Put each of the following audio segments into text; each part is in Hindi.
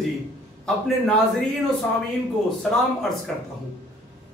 मजीद अपने नाजरीन और सामीन को सलाम अर्ज़ करता हूँ।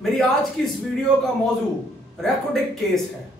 मेरी आज की इस वीडियो का मौजू रेकोडिक केस है।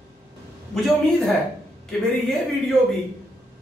मुझे उम्मीद है कि मेरी ये वीडियो भी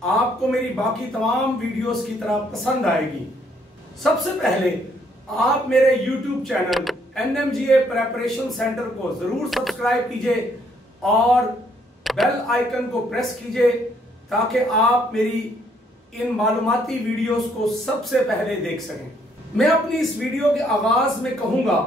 आपको मेरी बाकी तमाम वीडियोस की तरह पसंद आएगी। सबसे पहले आप मेरे YouTube channel N M G A preparation centre को ज़रूर सब्सक्राइब कीजिए और बेल आइकन को प्रेस कीजिए ताकि आप मेरी इन मालूमती वीडियोस को सबसे पहले देख सकें। मैं अपनी इस वीडियो के आगाज़ में कहूँगा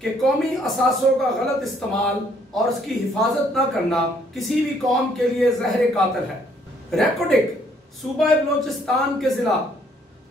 कि कौमी असासों का गलत इस्तेमाल और उसकी हिफाजत न करना किसी भी कौम के लिए जहर कातल है। रेकोडिक, सूबा बलोचिस्तान के जिला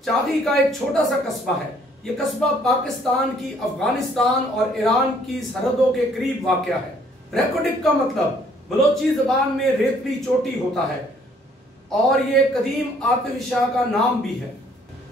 चागी का एक छोटा सा कस्बा है। यह कस्बा पाकिस्तान की अफ़गानिस्तान और ईरान की सरहदों के करीब वाक़ है। रेकोडिक का मतलब बलोची जबान में रेतली चोटी होता है। और ये कदीम आतिफ शाह का नाम भी है।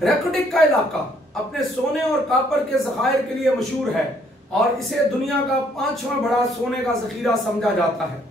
रेकोडिक का इलाका अपने सोने और कापर के जखायर के लिए मशहूर है और इसे दुनिया का पांचवा बड़ा सोने का जखीरा समझा जाता है।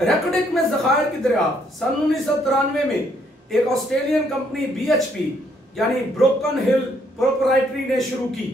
रेकोडिक में जखायर की दरियाफ्त सन उन्नीस सौ तिरानवे में एक ऑस्ट्रेलियन कंपनी बीएचपी यानी ब्रोकन हिल प्रोपराइटरी ने शुरू की।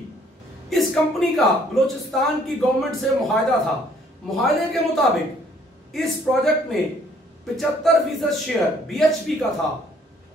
इस कंपनी का बलोचिस्तान की गवर्नमेंट से मुहिदा था। मुहिदे के मुताबिक इस प्रोजेक्ट में पिछहत्तर फ़ीसद शेयर बीएचपी का था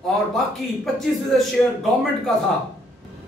और बाकी 25 फ़ीसद शेयर गवर्नमेंट का था।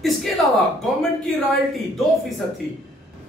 इसके अलावा गवर्नमेंट की रॉयल्टी दो फ़ीसद थी।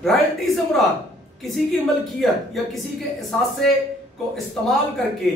रॉयल्टी से मुराद किसी की मलकियत या किसी के एहसासे को इस्तेमाल करके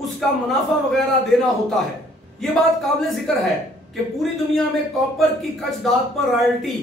उसका मुनाफा वगैरह देना होता है। ये बात काबिल ज़िक्र है कि पूरी दुनिया में कॉपर की कच दाद पर रॉयल्टी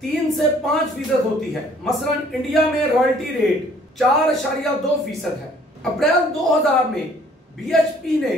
तीन से पाँच फ़ीसद होती है। मसलन इंडिया में रॉयल्टी रेट चार अशारिया दो फ़ीसद है। अप्रैल 2000 में बीएचपी ने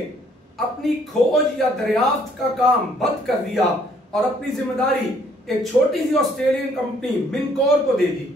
अपनी खोज या दरियाफ्त का काम बंद कर दिया और अपनी ज़िम्मेदारी एक छोटी सी ऑस्ट्रेलियन कंपनी मिनकोर को दे दी।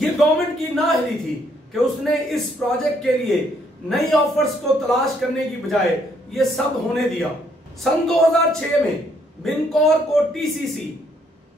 ये गवर्नमेंट की ना हिली थी कि उसने इस प्रोजेक्ट के लिए नई ऑफर्स को तलाश करने की बजाय ये सब होने दिया। सन 2006 में मिनकोर को टीसीसी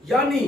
यानी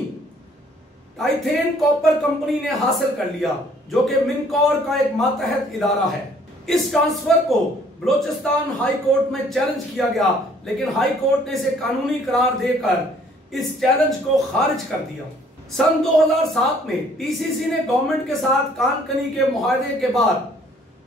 टाइथेन कॉपर कंपनी ने हासिल कर लिया, जो कि मिनकोर का एक मातहत इदारा है। इस ट्रांसफ़र को बलोचिस्तान हाई कोर्ट में चैलेंज किया गया, लेकिन हाई कोर्ट ने इसे कानूनी करार देकर इस चैलेंज को खारिज कर दिया। सन 2007 में टीसीसी ने गवर्नमेंट के साथ कानकनी के मुहिदे के बाद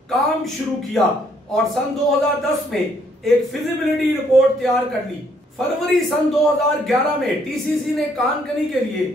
काम शुरू किया और सन 2010 में एक फिजिबिलिटी रिपोर्ट तैयार कर ली। फरवरी सन 2011 में टीसीसी ने कानकनी के लिए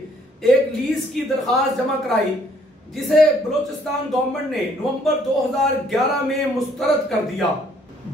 एक लीज की दरखास्त जमा कराई जिसे बलूचिस्तान गवर्नमेंट ने नवंबर 2011 में मुस्तरद कर दिया।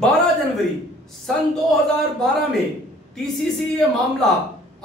12 जनवरी सन 2012 में टीसीसी ये मामला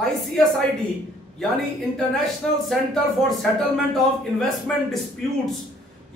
आईसीएसआईडी यानी International Centre for Settlement of Investment Disputes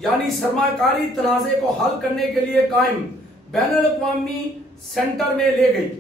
यानी सरमाकारी तनाजे को हल करने के लिए कायम बैन अवी सेंटर में ले गई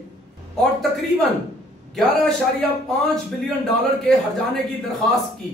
और तकरीबन ग्यारह पाँच बिलियन डॉलर के हरजाने की दरखास्त की।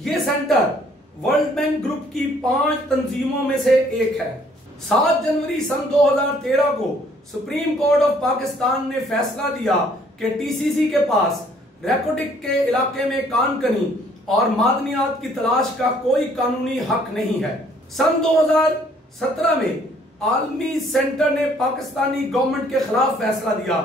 ये सेंटर वर्ल्ड बैंक ग्रुप की पाँच तंजीमों में से एक है। सात जनवरी सन 2013 को सुप्रीम कोर्ट ऑफ़ पाकिस्तान ने फैसला दिया कि टीसीसी के पास रेकोटिक के इलाके में कानकनी और मादनियात की तलाश का कोई कानूनी हक नहीं है। सन 2017 में आलमी सेंटर ने पाकिस्तानी गवर्नमेंट के खिलाफ फैसला दिया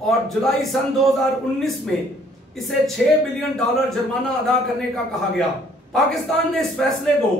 और जुलाई सन 2019 में इसे 6 बिलियन डॉलर जुर्माना अदा करने का कहा गया। पाकिस्तान ने इस फैसले को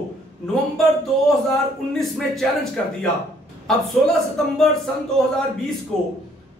नवंबर 2019 में चैलेंज कर दिया। अब 16 सितंबर सन 2020 को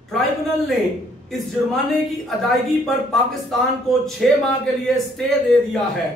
ट्राइब्यूनल ने इस जुर्माने की अदायगी पर पाकिस्तान को छह माह के लिए स्टे दे दिया है।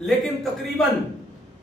लेकिन तकरीबन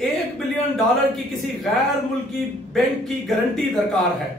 एक बिलियन डॉलर की किसी गैर मुल्की बैंक की गारंटी दरकार है।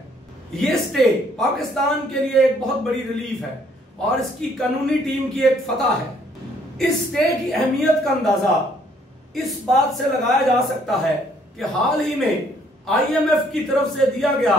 ये स्टे पाकिस्तान के लिए एक बहुत बड़ी रिलीफ है और इसकी कानूनी टीम की एक फतह है। इस स्टे की अहमियत का अंदाज़ा इस बात से लगाया जा सकता है कि हाल ही में आईएमएफ की तरफ़ से दिया गया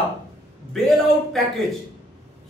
बेल आउट पैकेज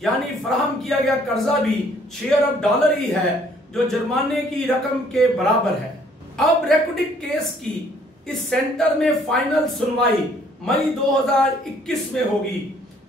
यानी फराहम किया गया कर्जा भी छह अरब डॉलर ही है, जो जुर्माने की रकम के बराबर है। अब रेकुडिक केस की इस सेंटर में फाइनल सुनवाई मई 2021 में होगी,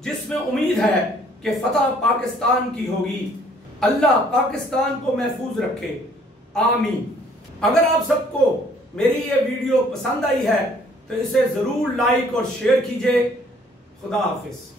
जिसमें उम्मीद है कि फतह पाकिस्तान की होगी। अल्लाह पाकिस्तान को महफूज रखे। आमीन। अगर आप सबको मेरी ये वीडियो पसंद आई है तो इसे ज़रूर लाइक और शेयर कीजिए। खुदा हाफिज़।